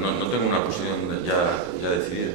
no, no tengo una posición ya, ya decidida.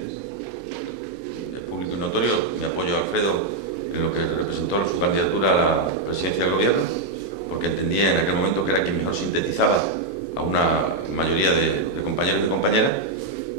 Es público y notorio mi apoyo a Alfredo en lo que representó su candidatura a la presidencia del gobierno, porque entendía en aquel momento que era quien mejor sintetizaba a una mayoría de, compañeros y compañeras,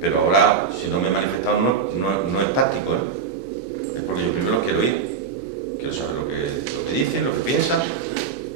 pero ahora, si no me he manifestado, no, no, no es táctico, ¿eh? es porque yo primero quiero ir, quiero saber lo que, lo que dicen, lo que piensan,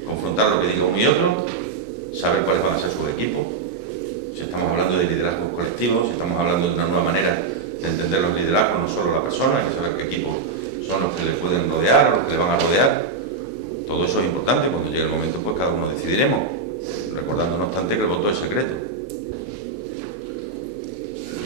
confrontar lo que diga uno y otro, saber cuáles van a ser sus equipos, si estamos hablando de colectivos, si estamos hablando de una nueva manera de entender los liderazgos, no solo la persona, hay que saber qué equipos son los que le pueden rodear o los que le van a rodear. Todo eso es importante, cuando llegue el momento pues cada uno decidiremos, recordando no obstante que el voto es secreto.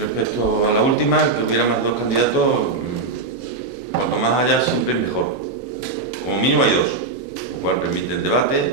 Respecto a la última, que hubiera más dos candidatos, mm, cuanto más haya siempre es mejor. Como mínimo hay dos, lo cual permite el debate,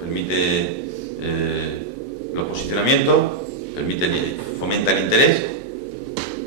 permite eh, los posicionamientos, permite, fomenta el interés,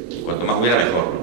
y cuanto más hubiera mejor. ¿no?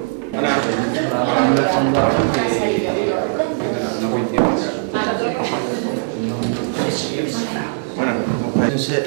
Bueno,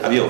avión.